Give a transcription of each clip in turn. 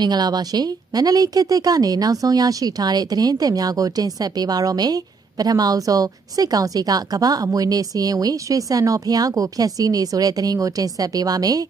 မင်္ဂလာပါရှင်မန္တလေးခေတ်သစ်ကနေနောက်ဆုံးရရှိထားတဲ့သတင်းသစ်များကိုတင်ဆက်ပေးပါတော့မယ်ပထမအဆုံးစစ်ကောင်စီကကမ္ဘာအမွေနှစ်စီရင်ဝင်ရွှေစံတော်ဖျားကိုဖျက်ဆီးနေဆိုတဲ့သတင်းကိုတင်ဆက်ပေးပါမယ်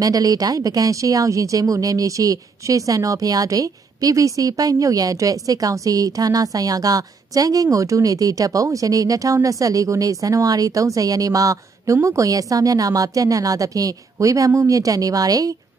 မန္တလေးတိုင်းပကံရှိအောင်ယဉ်ကျေးမှုနယ်မြေရှိရွှေစံတော်ဖျားတွင် PVC ပိုက်မြုပ်ရန်အတွက်စစ်ကောင်စီဌာနဆိုင်ရာကကျန်းကင်းကိုတူးနေသည့်တပ်ပုံယနေ့2024ခုနှစ်ဇန်နဝါရီ30ရက်နေ့မှာလူမှုကွန်ရက်စာမျက်နှာမှာပြန့်နှံ့လာသဖြင့်ဝေဖန်မှုမြင့်တက်နေပါတယ်။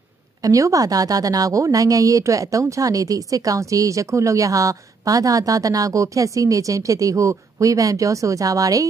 အမျိုးဘာသာသာသနာကိုနိုင်ငံရေးအတွက်အသုံးချနေသည့်စစ်ကောင်စီယခုလောက်ရဟာဘာသာသာသနာကိုဖျက်ဆီးနေခြင်းဖြစ်သည်ဟုဝေဖန်ပြောဆိုကြပါတယ်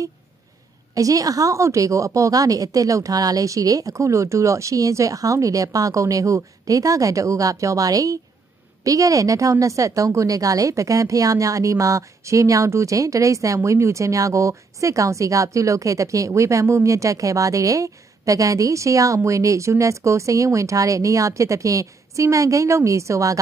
။အရင်အဟောင်းအုပ်တွေကိုအပေါ်ကနေအစ်စ်လောက်ထားတာလည်းရှိတယ်။အခုလိုတူတော့ရှီရင်ဆွဲအဟောင်းတွေလည်းပါကုန်တယ်ဟုဒေသခံတအူးကပြောပါတယ်။ပြီးခဲ့တဲ့2023ခုနှစ်ကလည်းပကံဖျားများအနီးမှာရေမြောင်တူးခြင်းတရိတ်ဆန်မွေးမြူခြင်းများကိုစစ်ကောင်စီကပြုလုပ်ခဲ့သဖြင့်ဝေဖန်မှုမြင့်တက်ခဲ့ပါသေးတယ်။ ပကံသည်ရှေးအောင်အမွေနှင့် UNESCO စည်ရင်းဝင်ထားတဲ့နေရာဖြစ်သဖြင့်စီမံကိန်းလုပ်မည်ဆိုပါက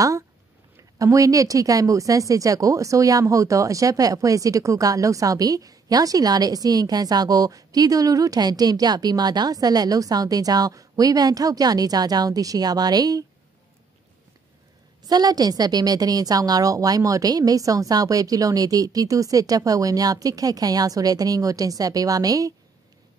အမွေနှင့်ထိခိုက်မှုစမ်းစစ်ချက်ကိုအစိုးရမဟုတ်သောအရက်ဖက်အဖွဲ့အစည်းတစ်ခုကလှုပ်ဆောင်ပြီးရရှိလာတဲ့အစီရင်ခံစာကိုပြည်သူလူထုထံတင်ပြပြီးမှသာဆက်လက်လှုပ်ဆောင်တင်ကြောင်းဝေဖန်ထောက်ပြနေကြကြောင်းသိရှိရပါတယ်။ဆက်လက်တင်ဆက်ပေးမယ့်သတင်းအကြောင်းကတော့ဝိုင်းမော်တွင်မိတ်ဆုံစာပွဲပြုလုပ်နေသည့်ပြည်သူစစ်တပ်ဖွဲ့ဝင်များပြစ်ခတ်ခံရဆိုတဲ့သတင်းကိုတင်ဆက်ပေးပါမယ်။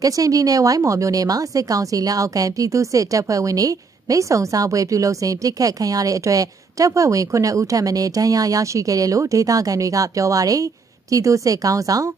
ကချင်ပြည်နယ်ဝိုင်းမော်မြို့နယ်မှာစစ်ကောင်စီလက်အောက်ခံပြည်သူစစ်တပ်ဖွဲ့ဝင်တွေမိတ်ဆုံစားပွဲပြုလုပ်စဉ်ပြစ်ခတ်ခံရတဲ့အတွက်တပ်ဖွဲ့ဝင်9ဦးထပ်မံဒဏ်ရာရရှိခဲ့တယ်လို့ဒေသခံတွေကပြောပါတယ်။ပြည်သူစစ်ကောင်းဆောင်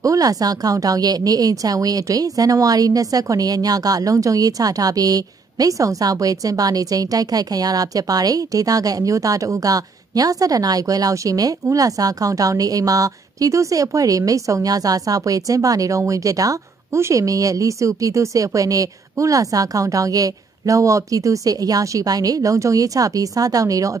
ဦးလာစာခေါင်တောင်ရဲ့နေအိမ်ချန်ဝင်းအတွင်းဇန်နဝါရီ29ရက်ညကလုံခြုံရေးချထားပြီးမိတ်ဆုံစားပွဲကျင်းပနေချိန်တိုက်ခိုက်ခံရတာဖြစ်ပါတယ်။ဒေသခံအမျိုးသားတဦးကည 7:00နာရီခွဲလောက်ရှိမဲ့ဦးလာစာခေါင်တောင်နေအိမ်မှာပြည်သူစစ်အဖွဲ့တွေမိတ်ဆုံညစာစားပွဲကျင်းပနေတော့ဝင်ပြစ်တာဦးရွှေမင်းရဲ့လီစုပြည်သူစစ်အဖွဲ့နဲ့ဦးလာစာခေါင်တောင်ရဲ့လော်ဝပြည်သူစစ်အရာရှိပိုင်းတွေလုံခြုံရေးချပြီးစားတောက်နေတော့အ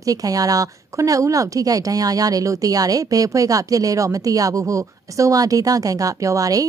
ပြစ်ခံရတာခုနှစ်ဦးလောက်ထိခိုက်ဒဏ်ရာရတယ်လို့သိရတယ်။ဘယ်အဖွဲ့ကပြစ်လဲတော့မသိရဘူးဟုအဆိုပါဒေသခံကပြောပါတယ်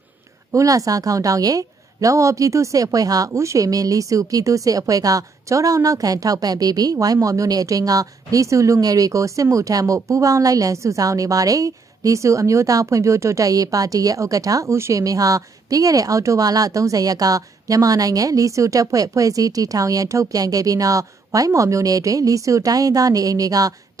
။ဦးလာစာခေါင်တောင်ရဲ့ လော်ဝပြည်သူစစ်အဖွဲ့ဟာဥရွှေမင်းလီစုပြည်သူစစ်အဖွဲ့ကကြောတောင်နောက်ခံထောက်ပံ့ပေးပြီးဝိုင်းမော်မြို့နယ်အတွင်းကလီစုလူငယ်တွေကိုစစ်မှုထမ်းမှုပူးပေါင်းလိုက်လံစုဆောင်းနေပါတယ်။လီစုအမျိုးသားဖွံ့ဖြိုးတိုးတက်ရေးပါတီရဲ့ဥက္ကဋ္ဌဦးရွှေမင်းဟာ ပြီးခဲ့တဲ့အောက်တိုဘာလ30ရက်ကမြန်မာနိုင်ငံလီစုတပ်ဖွဲ့ဖွဲ့စည်းတည်ထောင်ရန်ထုတ်ပြန်ခဲ့ပြီးနောက်ဝိုင်းမော်မြို့နယ်အတွင်းလီစုတိုင်းရင်းသားနေအိမ်တွေကတ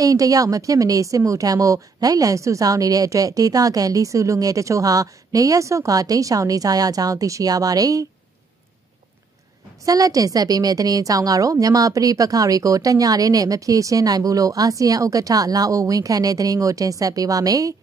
အိမ်တယောက်မဖြစ်မနေစစ်မှုထမ်းမှုလိုက်လံစုဆောင်းနေတဲ့အတွက်ဒေသခံလီစုလူငယ်တချို့ဟာနေရက်စွတ်ကတိမ်းရှောင်နေကြရကြောင်းသိရှိရပါတယ်။ဆက်လက်တင်ဆက်ပေးမယ့်သတင်းကြောင်းကတော့မြန်မာပြည်ပခတွေကိုတညရဲနဲ့မဖြေရှင်းနိုင်ဘူးလို့အာဆီယံဥက္ကဋ္ဌလာအိုဝန်ခံတဲ့သတင်းကိုတင်ဆက်ပေးပါမယ်။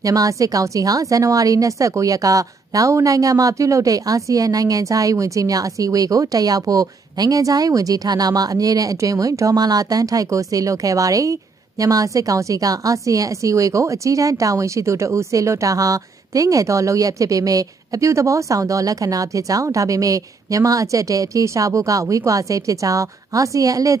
မြန်မာစစ်ကောင်စီဟာဇန်နဝါရီ29ရက်ကလာအိုနိုင်ငံမှာပြုလုပ်တဲ့အာဆီယံနိုင်ငံခြားရေးဝန်ကြီးများအစည်းအဝေးကိုတက်ရောက်ဖို့နိုင်ငံခြားရေးဝန်ကြီးဌာနမှအမြဲတမ်းအတွင်းဝင်ဒေါ်မာလာတန်းထိုက်ကိုဆေလွတ်ခဲ့ပါတယ်။မြန်မာစစ်ကောင်စီကအာဆီယံအစည်းအဝေးကိုအကြီးတန်းတာဝန်ရှိသူတဦးဆေလွတ်တာဟာတင်းငယ်သောလုပ်ရက်ဖြစ်ပေမဲ့အပြုသဘောဆောင်သောလက္ခဏာဖြစ်ကြောင်းဒါပေမဲ့မြန်မာအကျက်တဲ့အပြေရှားဖို့ကဝေးကွာဆဲဖြစ်ကြောင်းအာဆီယံအလှည့်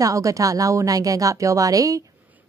ကျဥက္ကဋ္ဌလာအိုနိုင်ငံကပြောပါတယ်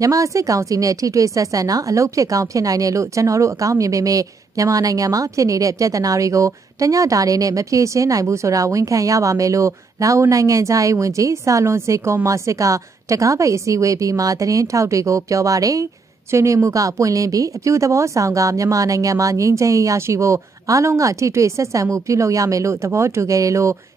မြန်မာစစ်ကောင်စီနဲ့ထိတွေ့ဆက်ဆံတာအလုပ်ဖြစ်ကောင်းဖြစ်နိုင်တယ်လို့ကျွန်တော်တို့အကောင်းမြင်ပေမဲ့မြန်မာနိုင်ငံမှာဖြစ်နေတဲ့ပြဿနာတွေကိုတညတာတွေနဲ့မဖြေရှင်းနိုင်ဘူးဆိုတာဝန်ခံရပါမယ်လို့လာအိုနိုင်ငံသားရေးဝန်ကြီးဆာလွန်ဇေကွန်မာစစ်ကတကားပိတ်အစည်းအဝေးပြီးမှသတင်းထောက်တွေကိုပြောပါတယ်။ဆွေးနွေးမှုကပွင့်လင်းပြီးအပြုသဘောဆောင်ကမြန်မာနိုင်ငံမှာငြိမ်းချမ်းရေးရရှိဖို့အားလုံးကထိတွေ့ဆက်ဆံမှုပြုလုပ်ရမယ်လို့သဘောတူခဲ့တယ်လို့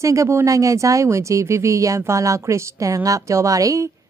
စင်ကာပူနိုင်ငံသားရေးဝန်ကြီး Vivian Vala Krishnan ကပြောပါတယ်။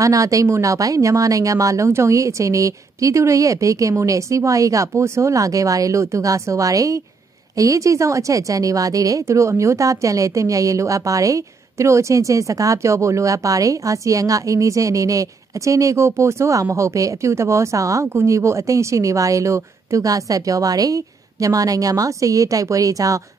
အာနာသိမ့်မှုနောက်ပိုင်းမြန်မာနိုင်ငံမှာလုံခြုံရေးအခြေအနေပြည်သူတွေရဲ့ဘေးကင်းမှုနဲ့စီးပွားရေးကပိုဆိုးလာခဲ့ပါတယ်လို့သူကဆိုပါတယ်။အရေးကြီးဆုံးအချက်ကျန်နေပါသေးတယ်။သူတို့အမျိုးသားပြန်လည်တည်မြဲရေးလိုအပ်ပါတယ်။သူတို့အချင်းချင်းစကားပြောဖို့လိုအပ်ပါတယ်။အာဆီယံကအိမ်နီးချင်းအနေနဲ့အခြေအနေကိုပိုဆိုးအောင်မဟုတ်ဘဲအပြုသဘောဆောင်အောင်ကူညီဖို့အသင့်ရှိနေပါတယ်လို့သူကဆက်ပြောပါတယ်။မြန်မာနိုင်ငံမှာစစ်ရေးတိုက်ပွဲတွေကြောင့်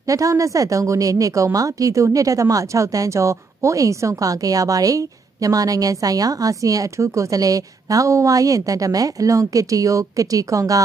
2023ခုနှစ်နှစ်ကုန်မှာပြည်သူ2.6တန်းကျော်အိုးအိမ်ဆုံးခွာခဲ့ရပါတယ်။ မြန်မာနိုင်ငံဆိုင်ရာအာဆီယံအထူးကိုယ်စားလှယ်လာအိုဝါရင်တန်တမဲအလွန်ကစ်တီယိုကစ်တီခွန်က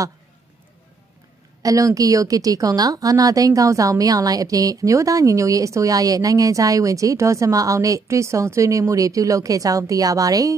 အလွန်ကီယိုကစ်တီခွန်ကအာနာသိန်းကောင်းဆောင်မင်းအောင်လှိုင်အပြင်အမျိုးသားညီညွတ်ရေးအစိုးရရဲ့နိုင်ငံခြားရေးဝန်ကြီးဒေါ်စမအောင်နဲ့တွေ့ဆုံဆွေးနွေးမှုတွေပြုလုပ်ခဲ့ကြောင်းသိရပါတယ်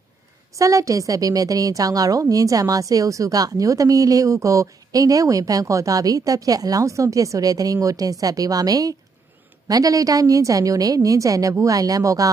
။ဆက်လက်တင်ဆက်ပေးမယ့်သတင်းအကြောင်းကတော့မြင်းကြံမှာစေအုပ်စုကအမျိုးသမီးလေးဦးကိုအိမ်ထဲဝင်ဖမ်းခေါ်သွားပြီးတပ်ဖြတ်အလောင်းဆုံးပစ်ဆိုတဲ့သတင်းကိုတင်ဆက်ပေးပါမယ်။မန္တလေးတိုင်းမြင်းကြံမြို့နယ်မြင်းကြံနဘူးအိုင်လမ်းပေါ်က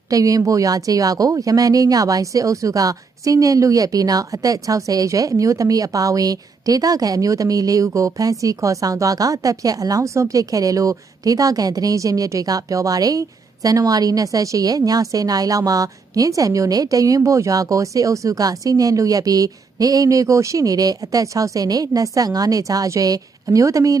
တရွင်းဖို့ရွာကျေးရွာကိုယမန်နေ့ညပိုင်းစစ်အုပ်စုကစီးနှင်းလူရက်ပြီးနောက်အသက်60အရွယ်အမျိုးသမီးအပါအဝင်ဒေသခံအမျိုးသမီးလေးဦးကိုဖမ်းဆီးခေါ်ဆောင်သွားကတပ်ဖြတ်အလောင်းဆုံးပစ်ခဲ့တယ်လို့ဒေသခံသတင်းရင်းမြစ်တွေကပြောပါတယ်။ဇန်နဝါရီ28ရက်ည10:00နာရီလောက်မှာမြင်းကြံမြို့နယ်တရွင်းဘို့ရွာကိုစစ်အုပ်စုကစီးနှင်းလူရက်ပြီးနေအိမ်တွေကိုရှိနေတဲ့အသက်60နဲ့25နှစ်ကြားအရွယ်အမျိုးသမီး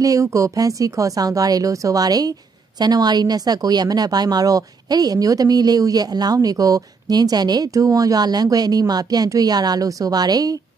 လေးဦးကိုဖမ်းဆီးခေါ်ဆောင်သွားတယ်လို့ဆိုပါတယ်။ ဇန်နဝါရီ29ရက်မနက်ပိုင်းမှာတော့အဲ့ဒီအမျိုးသမီးလေးဦးရဲ့အလောင်းတွေကိုမြင်းကြံနဲ့ဒူဝွန်ရွာလမ်းခွဲအနီးမှာပြန်တွေ့ရတာလို့ဆိုပါတယ်။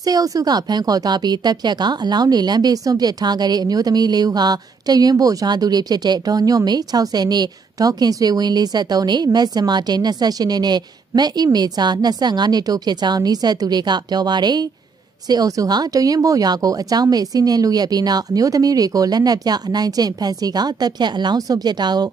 စေအုပ်စုကဖမ်းခေါ်သွားပြီးတပ်ဖြတ်ကအလောင်းတွေလမ်းဘေးစွန့်ပစ်ထားခဲ့တဲ့အမျိုးသမီးလေးဦးဟာတရွင်းဖို့ရွာသူတွေဖြစ်တဲ့ဒေါ်ညွတ်မေ60နှစ်ဒေါက်ခင်ဆွေဝင်း43နှစ်မက်ဇမာတင်28နှစ်နဲ့မက်အိမေချာ25နှစ်တို့ဖြစ်ကြောင်းနှိဆက်သူတွေကပြောပါတယ်။ စေအုပ်စုဟာတရွင်းဖို့ရွာကိုအကြောင်းမဲ့စီးနှင်းလူရဲ့ပြီးနောက်အမျိုးသမီးတွေကိုလက်နက်ပြအနိုင်ကျင့်ဖမ်းဆီးကတပ်ဖြတ်အလောင်းစွန့်ပစ်တာကို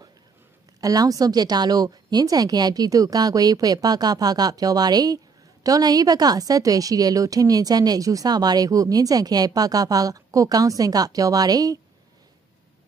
အလောင်းစွန့်ပစ်တာလို့ရင်းချန်ခရိုင်ပြည်သူ့ကာကွယ်ရေးဖွဲ့ပကဖကပြောပါတယ်။တော်လန်ရေးဘက်ကအဆက်အသွယ်ရှိတယ်လို့ထင်မြင်ချက်နဲ့ယူဆပါတယ်ဟုမြင်းကြံခရိုင်ပကဖကိုကောင်းစင်ကပြောပါတယ်။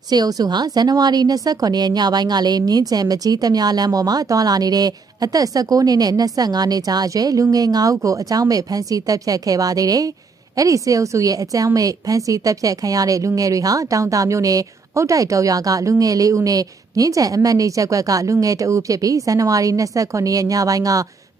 စေအုပ်စုဟာဇန်နဝါရီ29ရက်ညပိုင်းကလည်းမြင်းကြံမကြီးသမားလမ်းပေါ်မှာတွာလာနေတဲ့အသက်16နှစ်နဲ့25နှစ်ကြားအရွယ်လူငယ်9ဦးကိုအကြောင်းမဲ့ဖမ်းဆီးတပ်ဖြတ်ခဲ့ပါသေးတယ်။အဲ့ဒီစေအုပ်စုရဲ့အကြောင်းမဲ့ဖမ်းဆီးတပ်ဖြတ်ခံရတဲ့လူငယ်တွေဟာတောင်တာမြို့နယ်အုတ်တိုက်တော်ရွာကလူငယ်လေးဦးနဲ့မြင်းကြံအမတ်နေချက်ကွက်ကလူငယ်တအူးဖြစ်ပြီးဇန်နဝါရီ29ရက်ညပိုင်းက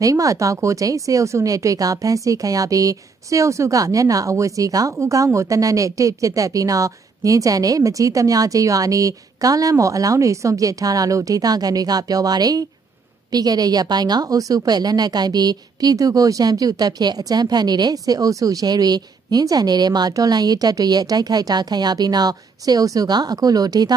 မိမသွားခိုးချိန်စေအုပ်စုနဲ့တွေ့ကဖမ်းဆီးခံရပြီးစေအုပ်စုကမျက်နှာအဝတ်စည်းကဥကောင်းကိုတနက်နဲ့တစ်ပစ်တက်ပြီးနောက် မြင်းကြံနဲ့မကြီးသမားကြီးရွာအနီးကားလမ်းပေါ်အလောင်းတွေစွန့်ပစ်ထားတာလို့ဒေသခံတွေကပြောပါတယ်။ပြီးခဲ့တဲ့ရက်ပိုင်းကအုပ်စုဖွဲ့လက်နက်ကင်ပြီးပြည်သူကိုရန်ပြုတ်တပ်ဖြတ်အကြမ်းဖက်နေတဲ့စစ်အုပ်စုရဲတွေမြင်းကြံနေတဲ့မှာတော်လန်ရေးတပ်တွေရဲ့တိုက်ခိုက်တာခံရပြီးနောက်စစ်အုပ်စုကအခုလိုဒေသ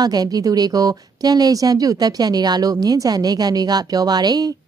ခံပြည်သူတွေကိုပြန်လည်ရန်ပြုတ်တပ်ဖြတ်နေတာလို့မြင်းကြံနေကန်တွေကပြောပါတယ်။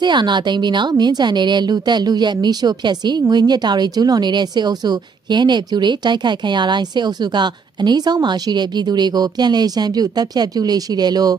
စစ်အာဏာသိမ်းပြီးနောက်မြင်းကြံနေတဲ့လူသက်လူရက်မိရှို့ဖျက်ဆီးငွေညစ်တာတွေကျူးလွန်နေတဲ့စစ်အုပ်စုရဲနယ်ပြူတွေတိုက်ခိုက်ခံရတိုင်းစစ်အုပ်စုကအနည်းဆုံးမှရှိတဲ့ပြည်သူတွေကိုပြန်လည်ရန်ပြုတပ်ဖြတ်ပြုလေးရှိတယ်လို့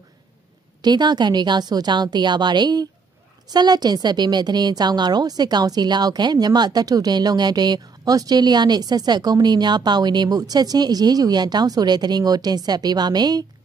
ဒေသခံတွေကဆိုကြောင်းသိရပါတယ်။ဆက်လက်တင်ဆက်ပေးမယ့်သတင်းအကြောင်းကတော့စစ်ကောင်စီလက်အောက်ခံမြမတပ်ထုတွင်လုပ်ငန်းတွင်ဩစတြေးလျနှင့်ဆက်ဆက်ကုမ္ပဏီများပါဝင်နေမှုချက်ချင်းအရေးယူရန်တောင်းဆိုတဲ့သတင်းကိုတင်ဆက်ပေးပါမယ်။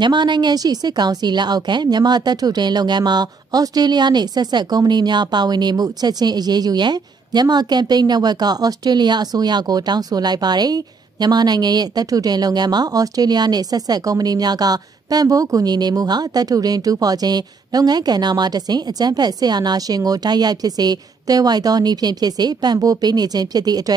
မြန်မာနိုင်ငံရှိစစ်ကောင်စီလက်အောက်ခံမြန်မာတပ်ထုတင်လုပ်ငန်းမှာဩစတြေးလျနှင့်ဆက်ဆက်ကုမ္ပဏီများပါဝင်နေမှုချက်ချင်းအရေးယူရန်မြန်မာကမ်ပိန်းနက်ဝက်ကဩစတြေးလျအစိုးရကိုတောင်းဆိုလိုက်ပါတယ်။မြန်မာနိုင်ငံရဲ့တပ်ထုတင်လုပ်ငန်းမှာဩစတြေးလျနှင့်ဆက်ဆက်ကုမ္ပဏီများကပံ့ပိုးကူညီနေမှုဟာတပ်ထုတင်တူးဖော်ခြင်းလုပ်ငန်းကဏ္ဍမှာတစဉ်အကြမ်းဖက်ဆရာနာရှင်ကိုတိုက်ရိုက်ဖြစ်စေသွဲဝိုက်သောနှီးဖြင့်ဖြစ်စေပံ့ပိုးပေးနေခြင်းဖြစ်သည့်အတွ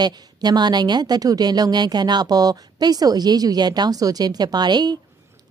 က်မြန်မာနိုင်ငံတပ်ထုတင်လုပ်ငန်းကဏ္ဍအပေါ်ပိတ်ဆို့အရေးယူရန်တောင်းဆိုခြင်းဖြစ်ပါတယ်။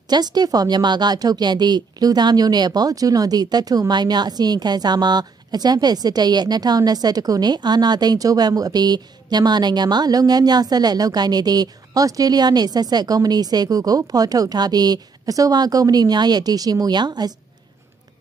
Justice for Myanmar ကထုတ်ပြန်သည့်လူသားမျိုးနွယ်အပေါ်ကျူးလွန်သည့်တပ်ထုမိုင်းများအစီရင်ခံစာမှာအကြမ်းဖက်စစ်တပ်ရဲ့2021ခုနှစ်အာဏာသိမ်းကြိုးပမ်းမှုအပြီးမြန်မာနိုင်ငံမှာလုပ်ငန်းများဆက်လက်လုပ်ကိုင်နေသည့်ဩစတြေးလျနှင့်ဆက်ဆက်ကုမ္ပဏီ10ခုကိုဖော်ထုတ်ထားပြီးအဆိုပါကုမ္ပဏီများရဲ့တည်ရှိမှုရာ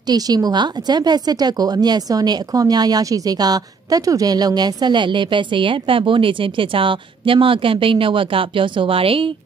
တည်ရှိမှုဟာအကြမ်းဖက်စစ်တပ်ကိုအမျက်စွန်းနဲ့အခွန်များရရှိစေကတပ်ထုတွင်လုပ်ငန်းဆက်လက်လေပတ်စေရန်ပံ့ပိုးနေခြင်းဖြစ်ကြောင်းမြန်မာကမ်ပိန်းနက်ဝက်ကပြောဆိုပါရယ်။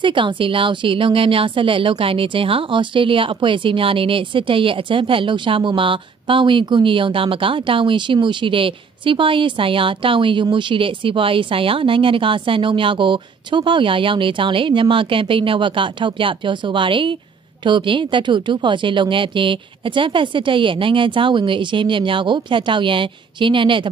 စစ်ကောင်စီလက်အောက်ရှိလုပ်ငန်းများဆက်လက်လုပ်ကိုင်နေခြင်းဟာဩစတြေးလျအဖွဲ့အစည်းများအနေနဲ့စစ်တပ်ရဲ့အကြမ်းဖက်လှုပ်ရှားမှုမှာပါဝင်ကူညီရုံသားမကတာဝန်ရှိမှုရှိတဲ့စီးပွားရေးဆိုင်ရာတာဝန်ယူမှုရှိတဲ့စီးပွားရေးဆိုင်ရာနိုင်ငံတကာစံနှုန်းများကိုချိုးဖောက်ရာရောက်နေကြောင်းလည်းမြန်မာကမ်ပိန်းနက်ဝက်ကထောက်ပြပြောဆိုပါရယ်။ ထို့ပြင်တပ်ထုတူးဖော်ခြင်းလုပ်ငန်းအပြင်အကြမ်းဖက်စစ်တပ်ရဲ့နိုင်ငံခြားဝင်ငွေအရင်းမြစ်များကိုဖျက်တောက်ရန်ရင်းနှံတဲ့တ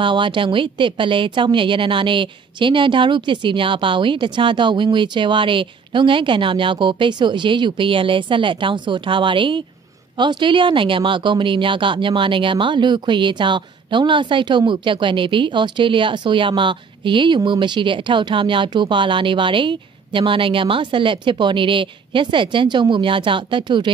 ဘာဝတံငွေတစ်ပလဲကြောက်မြက်ရတနာနဲ့ရင်းနှံဓာရုပစ္စည်းများအပါအဝင်တခြားသောဝင်ငွေကျဲဝတဲ့လုပ်ငန်းကဏ္ဍများကိုပိတ်ဆို့အရေးယူပေးရန်လည်းဆက်လက်တောင်းဆိုထားပါတယ်။ဩစတြေးလျနိုင်ငံမှာကုမ္ပဏီများကမြန်မာနိုင်ငံမှာလူခွင့်ရေးကြောင့်လုံလစိုက်ထုတ်မှုပြက်ကွက်နေပြီးဩစတြေးလျအစိုးရမှအရေးယူမှုမရှိတဲ့အထောက်အထားများတိုးပါလာနေပါတယ်။ မြန်မာနိုင်ငံမှာဆက်လက်ဖြစ်ပေါ်နေတဲ့ရက်ဆက်ကြမ်းကြုတ်မှုများကြောင့်တပ်ထုတွ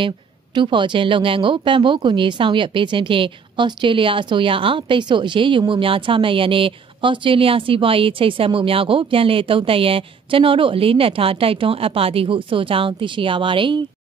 င်တူးဖော်ခြင်းလုပ်ငန်းကိုပံ့ပိုးကူညီဆောင်ရွက်ပေးခြင်းဖြင့်ဩစတြေးလျအစိုးရအားပိတ်ဆို့အရေးယူမှုများချမှတ်ရန်နဲ့ဩစတြေးလျစီးပွားရေးချိတ်ဆက်မှုများကိုပြန်လည်သုံးသပ်ရန်ကျွန်တော်တို့အလေးနက်ထားတိုက်တွန်းအပ်ပါသည်ဟုဆိုကြောင်းသိရှိရပါတယ်။